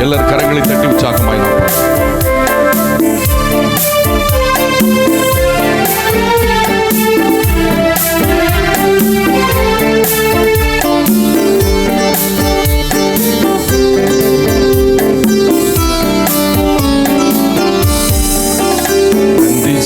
எல்லாரும் கரங்களை தட்டி உற்சாகமாய்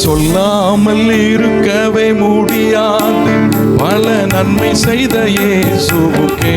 சொல்லாமல் இருக்கவே முடியாது. பல நன்மை செய்த இயேசுவுக்கே.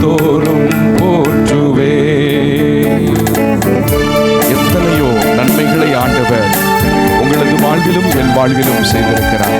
நாள்தோறும் போற்றுவே. எத்தனையோ நன்மைகளை ஆண்டவர் உங்களது வாழ்விலும் என் வாழ்விலும் செய்திருக்கிறார்.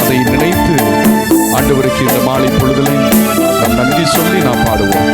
அதை நினைத்து ஆண்டவருக்கு இந்த மாலை பொழுதலை நாம் நன்றி சொல்லி நாம் பாடுவோம்.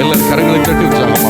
எல்லாரும் கரங்களை தட்டி உற்சாகமாக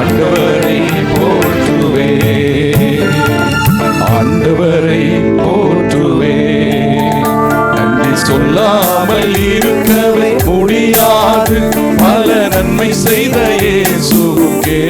ஆண்டவரை போற்றுவே ஆண்டவரை போற்றுவே நன்றி சொல்லாமல் இருக்கவே முடியாது. பல நன்மை செய்த இயேசுக்கே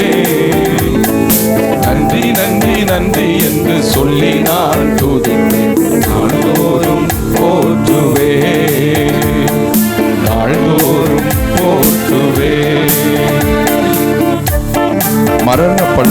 நன்றி நன்றி நன்றி என்று சொல்லி நான் துதிப்பேன்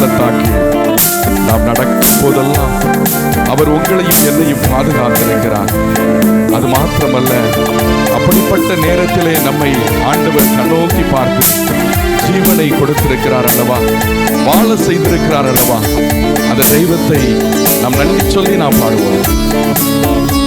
பள்ளத்தாக்கில் நாம் நடக்கும் போதெல்லாம் அவர் உங்களையும் என்னையும் பாதுகாத்திருக்கிறார். அது மாத்திரமல்ல அப்படிப்பட்ட நேரத்திலே நம்மை ஆண்டவர் கண்ணோக்கி பார்த்து ஜீவனை கொடுத்திருக்கிறார் அல்லவா? வாழ செய்திருக்கிறார் அல்லவா? அந்த தெய்வத்தை நாம் நன்றி சொல்லி நாம் பாடுவோம்.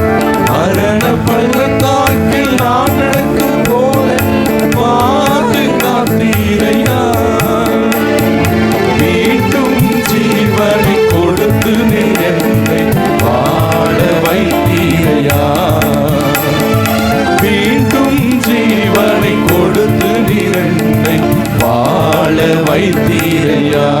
வைத்தீரையா?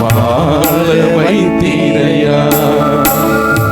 வாழ வைத்தீரையா?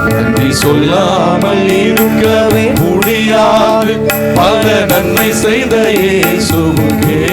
நன்றி சொல்லாமல் இருக்கவே முடியாது. பல நன்மை செய்த இயேசுவுக்கே.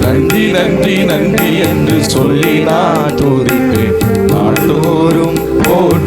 நன்றி நன்றி நன்றி என்று சொல்லி நான் துதிப்பேன். நாள்தோறும் போட்டு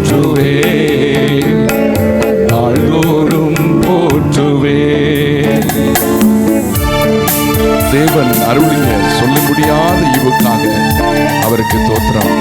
அவருக்கு தோத்திரம்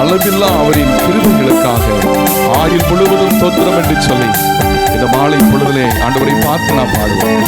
அளவில்லா அவரின் கிருபைகளுக்காக. ஆயுள் முழுவதும் தோத்திரம் என்று சொல்லி இந்த மாலை பொழுதிலே ஆண்டவரை பார்த்து நாம் பாடுவோம்.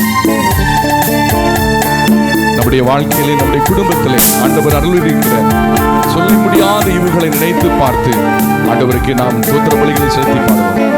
நம்முடைய வாழ்க்கையிலே நம்முடைய குடும்பத்திலே ஆண்டவர் அருளிருக்கிற சொல்ல முடியாத இவுகளை நினைத்து பார்த்து ஆண்டவருக்கு நாம் தோத்திர வழிகளை செலுத்தி பாடுவோம்.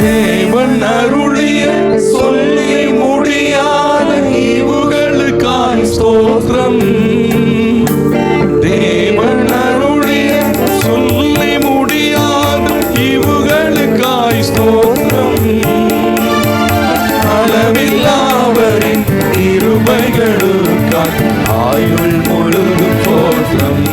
தேவன் அருளிய சொல்லி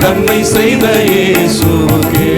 நன்மை செய்த இயேசுவுக்கே.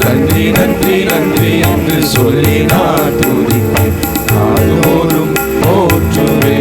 நன்றி நன்றி நன்றி என்று சொல்லி நான் துதிப்பேன் நாள்தோறும் போற்றுவே.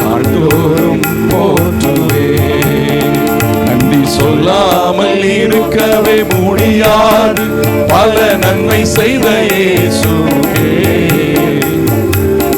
நாள்தோறும் போற்றுவே. நன்றி சொல்லாமல் இருக்கவே முடியாது. பல நன்மை செய்த இயேசுவே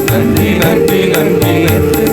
நன்றி நன்றி நன்றி